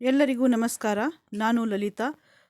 ಎಲ್ಲರಿಗೂ ನಮಸ್ಕಾರ. ನಾನು ಲಲಿತಾ.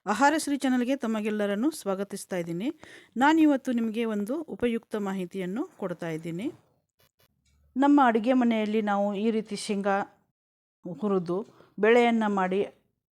ಆಹಾರ ಶ್ರೀ ಚಾನಲ್ಗೆ ತಮಗೆಲ್ಲರನ್ನು ಸ್ವಾಗತಿಸ್ತಾ ಇದ್ದೀನಿ. ನಾನು ಇವತ್ತು ನಿಮಗೆ ಒಂದು ಉಪಯುಕ್ತ ಮಾಹಿತಿಯನ್ನು ಕೊಡ್ತಾ ಇದ್ದೀನಿ. ನಮ್ಮ ಅಡುಗೆ ಮನೆಯಲ್ಲಿ ನಾವು ಈ ರೀತಿ ಶೇಂಗಾ ಹುರಿದು ಬೆಳೆಯನ್ನು ಮಾಡಿ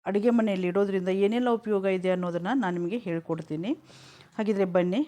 ಅಡುಗೆ ಮನೆಯಲ್ಲಿ ಇಡೋದ್ರಿಂದ ಏನೆಲ್ಲ ಉಪಯೋಗ ಇದೆ ಅನ್ನೋದನ್ನು ನಾನು ನಿಮಗೆ ಹೇಳ್ಕೊಡ್ತೀನಿ. ಹಾಗಿದ್ರೆ ಬನ್ನಿ,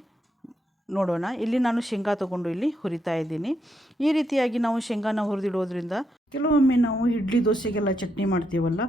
ನೋಡೋಣ. ಇಲ್ಲಿ ನಾನು ಶೇಂಗಾ ತೊಗೊಂಡು ಇಲ್ಲಿ ಹುರಿತಾ ಇದ್ದೀನಿ. ಈ ರೀತಿಯಾಗಿ ನಾವು ಶೇಂಗಾನ ಹುರಿದಿಡೋದ್ರಿಂದ ಕೆಲವೊಮ್ಮೆ ನಾವು ಇಡ್ಲಿ ದೋಸೆಗೆಲ್ಲ ಚಟ್ನಿ ಮಾಡ್ತೀವಲ್ಲ,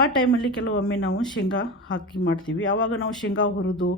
ಆ ಟೈಮಲ್ಲಿ ಕೆಲವೊಮ್ಮೆ ನಾವು ಶೇಂಗಾ ಹಾಕಿ ಮಾಡ್ತೀವಿ. ಆವಾಗ ನಾವು ಶೇಂಗಾ ಹುರಿದು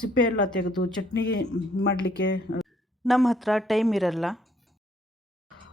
ಸಿಪ್ಪೆ ಎಲ್ಲ ತೆಗೆದು ಚಟ್ನಿ ಮಾಡಲಿಕ್ಕೆ, ನಮ್ಮ ಹತ್ರ ಟೈಮ್ ಇರಲ್ಲ.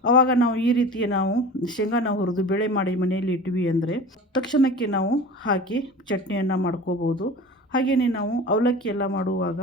ಆವಾಗ ನಾವು ಈ ರೀತಿ ನಾವು ಶೇಂಗಾನ ಹುರಿದು ಬೆಳೆ ಮಾಡಿ ಮನೆಯಲ್ಲಿ ಇಟ್ವಿ ಅಂದರೆ, ತಕ್ಷಣಕ್ಕೆ ನಾವು ಹಾಕಿ ಚಟ್ನಿಯನ್ನು ಮಾಡ್ಕೋಬೋದು. ಹಾಗೆಯೇ ನಾವು ಅವಲಕ್ಕಿ ಎಲ್ಲ ಮಾಡುವಾಗ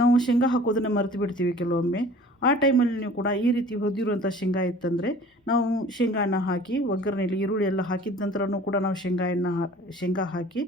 ನಾವು ಶೇಂಗಾ ಹಾಕೋದನ್ನು ಮರೆತು ಬಿಡ್ತೀವಿ ಕೆಲವೊಮ್ಮೆ. ಆ ಟೈಮಲ್ಲಿ ನೀವು ಕೂಡ ಈ ರೀತಿ ಹೊದಿರುವಂಥ ಶೇಂಗಾ ಇತ್ತಂದರೆ ನಾವು ಶೇಂಗಾನ ಹಾಕಿ ಒಗ್ಗರಣೆಯಲ್ಲಿ ಈರುಳ್ಳಿ ಎಲ್ಲ ಹಾಕಿದ ನಂತರನೂ ಕೂಡ ನಾವು ಶೇಂಗಾಯನ್ನು ಶೇಂಗಾ ಹಾಕಿ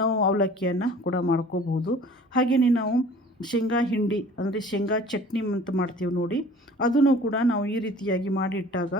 ನಾವು ಅವಲಕ್ಕಿಯನ್ನು ಕೂಡ ಮಾಡ್ಕೋಬಹುದು. ಹಾಗೆಯೇ ನಾವು ಶೇಂಗಾ ಹಿಂಡಿ ಅಂದರೆ ಶೇಂಗಾ ಚಟ್ನಿ ಅಂತ ಮಾಡ್ತೀವಿ ನೋಡಿ, ಅದನ್ನು ಕೂಡ ನಾವು ಈ ರೀತಿಯಾಗಿ ಮಾಡಿಟ್ಟಾಗ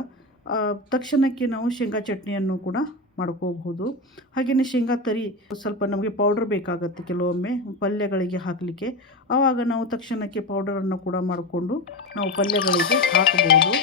ತಕ್ಷಣಕ್ಕೆ ನಾವು ಶೇಂಗಾ ಚಟ್ನಿಯನ್ನು ಕೂಡ ಮಾಡ್ಕೋಬಹುದು. ಹಾಗೆಯೇ ಶೇಂಗಾ ತರಿ ಸ್ವಲ್ಪ ನಮಗೆ ಪೌಡ್ರ್ ಬೇಕಾಗುತ್ತೆ ಕೆಲವೊಮ್ಮೆ ಪಲ್ಯಗಳಿಗೆ ಹಾಕಲಿಕ್ಕೆ. ಆವಾಗ ನಾವು ತಕ್ಷಣಕ್ಕೆ ಪೌಡರನ್ನು ಕೂಡ ಮಾಡಿಕೊಂಡು ನಾವು ಪಲ್ಯಗಳಿಗೆ ಹಾಕಬಹುದು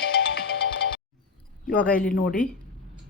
ಇವಾಗ ಇಲ್ಲಿ ನೋಡಿ,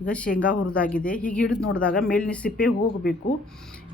ಈಗ ಶೇಂಗಾ ಹುರಿದಾಗಿದೆ. ಹೀಗೆ ಹಿಡಿದು ನೋಡಿದಾಗ ಮೇಲಿನ ಸಿಪ್ಪೆ ಹೋಗಬೇಕು.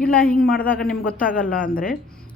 ಇಲ್ಲ, ಹಿಂಗೆ ಮಾಡಿದಾಗ ನಿಮ್ಗೆ ಗೊತ್ತಾಗಲ್ಲ ಅಂದರೆ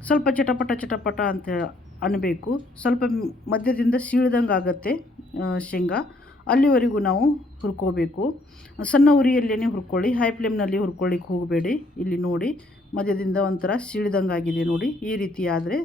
ಸ್ವಲ್ಪ ಚಟಪಟ ಚಟಪಟ ಅಂತ ಅನ್ನಬೇಕು ಸ್ವಲ್ಪ ಮಧ್ಯದಿಂದ ಸೀಳ್ದಂಗೆ ಆಗುತ್ತೆ ಶೇಂಗಾ. ಅಲ್ಲಿವರೆಗೂ ನಾವು ಹುರ್ಕೋಬೇಕು. ಸಣ್ಣ ಉರಿಯಲ್ಲೇ ಹುರ್ಕೊಳ್ಳಿ ಹೈ ಫ್ಲೇಮ್ನಲ್ಲಿ ಹುರ್ಕೊಳ್ಳಿಕ್ಕೆ ಹೋಗಬೇಡಿ. ಇಲ್ಲಿ ನೋಡಿ, ಮಧ್ಯದಿಂದ ಒಂಥರ ಸಿಳಿದಂಗೆ ಆಗಿದೆ ನೋಡಿ. ಈ ರೀತಿ ಆದರೆ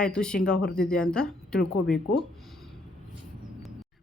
ಆಯಿತು, ಶೇಂಗಾ ಹುರಿದಿದೆ ಅಂತ ತಿಳ್ಕೋಬೇಕು.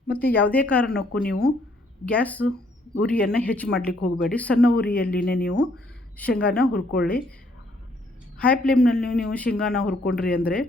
ಮತ್ತು ಯಾವುದೇ ಕಾರಣಕ್ಕೂ ನೀವು ಗ್ಯಾಸ್ ಉರಿಯನ್ನು ಹೆಚ್ಚು ಮಾಡಲಿಕ್ಕೆ ಹೋಗಬೇಡಿ. ಸಣ್ಣ ಉರಿಯಲ್ಲಿನೇ ನೀವು ಶೇಂಗಾನ ಹುರ್ಕೊಳ್ಳಿ. ಹೈ ಫ್ಲೇಮ್ನಲ್ಲಿ ನೀವು ಶೇಂಗಾನ ಹುರ್ಕೊಂಡ್ರಿ ಅಂದರೆ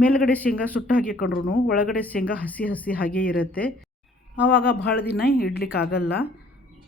ಮೇಲ್ಗಡೆ ಶೇಂಗಾ ಸುಟ್ಟು ಹಾಕಿಕೊಂಡ್ರು ಒಳಗಡೆ ಶೇಂಗಾ ಹಸಿ ಹಸಿ ಹಾಗೇ ಇರುತ್ತೆ. ಆವಾಗ ಭಾಳ ದಿನ ಇಡ್ಲಿಕ್ಕಾಗಲ್ಲ.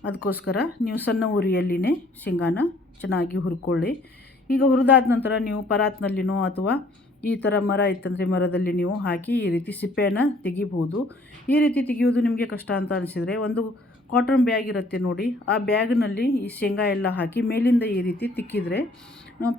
ಅದಕ್ಕೋಸ್ಕರ ನೀವು ಸಣ್ಣ ಉರಿಯಲ್ಲಿನೇ ಶೇಂಗಾನ ಚೆನ್ನಾಗಿ ಹುರ್ಕೊಳ್ಳಿ. ಈಗ ಹುರಿದಾದ ನಂತರ ನೀವು ಪರಾತ್ನಲ್ಲಿನೋ ಅಥವಾ ಈ ಥರ ಮರ ಇತ್ತಂದರೆ ಮರದಲ್ಲಿ ನೀವು ಹಾಕಿ ಈ ರೀತಿ ಸಿಪ್ಪೆಯನ್ನು ತೆಗಿಬೋದು. ಈ ರೀತಿ ತೆಗೆಯೋದು ನಿಮಗೆ ಕಷ್ಟ ಅಂತ ಅನಿಸಿದರೆ ಒಂದು ಕಾಟನ್ ಬ್ಯಾಗ್ ಇರುತ್ತೆ ನೋಡಿ. ಆ ಬ್ಯಾಗ್ನಲ್ಲಿ ಈ ಶೇಂಗಾ ಎಲ್ಲ ಹಾಕಿ ಮೇಲಿಂದ ಈ ರೀತಿ ತಿಕ್ಕಿದರೆ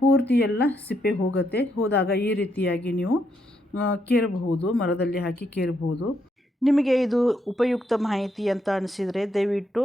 ಪೂರ್ತಿ ಎಲ್ಲ ಸಿಪ್ಪೆ ಹೋಗುತ್ತೆ. ಹೋದಾಗ ಈ ರೀತಿಯಾಗಿ ನೀವು ಕೇರಬಹುದು, ಮರದಲ್ಲಿ ಹಾಕಿ ಕೇರಬಹುದು. ನಿಮಗೆ ಇದು ಉಪಯುಕ್ತ ಮಾಹಿತಿ ಅಂತ ಅನಿಸಿದರೆ ದಯವಿಟ್ಟು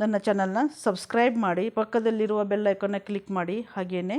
ನನ್ನ ಚಾನಲ್ನ ಸಬ್ಸ್ಕ್ರೈಬ್ ಮಾಡಿ, ಪಕ್ಕದಲ್ಲಿರುವ ಬೆಲ್ ಐಕನ್ನ ಕ್ಲಿಕ್ ಮಾಡಿ ಹಾಗೆಯೇ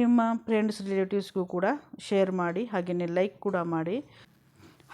ನಿಮ್ಮ ಫ್ರೆಂಡ್ಸ್ ರಿಲೇಟಿವ್ಸ್ಗೂ ಕೂಡ ಶೇರ್ ಮಾಡಿ ಹಾಗೆಯೇ ಲೈಕ್ ಕೂಡ ಮಾಡಿ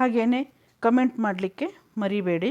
ಹಾಗೆಯೇ ಕಮೆಂಟ್ ಮಾಡಲಿಕ್ಕೆ ಮರಿಬೇಡಿ.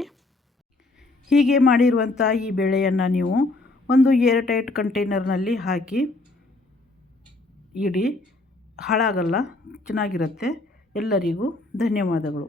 ಹೀಗೆ ಮಾಡಿರುವಂಥ ಈ ಬೆಳೆಯನ್ನು ನೀವು ಒಂದು ಏರ್ಟೈಟ್ ಕಂಟೈನರ್ನಲ್ಲಿ ಹಾಕಿ, ಇಡಿ, ಹಾಳಾಗಲ್ಲ, ಚೆನ್ನಾಗಿರುತ್ತೆ. ಎಲ್ಲರಿಗೂ ಧನ್ಯವಾದಗಳು.